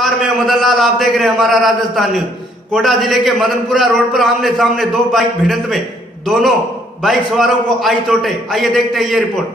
नमस्कार मैं मदन लाल आप देख रहे हैं हमारा राजस्थान न्यूज़। कोटा ज़िले के मदनपुरा रोड पर आमने सामने दो बाइक भिड़ंत में, दोनों बाइक सवारों को आई चोटे। आइए देखते हैं ये रिपोर्ट।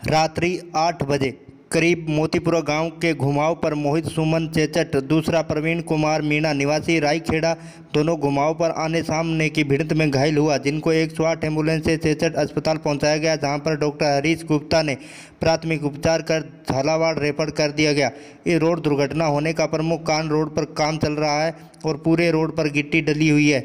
रात्रि आठ बजे करीब मोतीपुरा गाँव के घुमाव पर मोहित सुमन चेचट, दूसरा प्रवीण कुमार मीणा, निवासी रायखेड़ा दोनों घुमाव पर आने सामने की भिड़ंत में घायल हुआ, जिनको एक सौ आठ एंबुलेंस से चेचट अस्पताल पहुँचाया गया, जहाँ पर डॉक्टर हरीश गुप्ता ने प्राथमिक उपचार कर झालावाड़ रेफर कर दिया गया। ये रोड दुर्घटना होने का प्रमुख कारण रोड पर काम चल रहा है और पूरे रोड पर गिट्टी डली हुई है।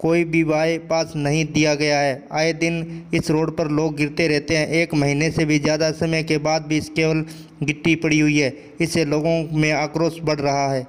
कोई भी बाईपास नहीं दिया गया है। आए दिन इस रोड पर लोग गिरते रहते हैं। एक महीने से भी ज़्यादा समय के बाद भी इस केवल गिट्टी पड़ी हुई है। इससे लोगों में आक्रोश बढ़ रहा है।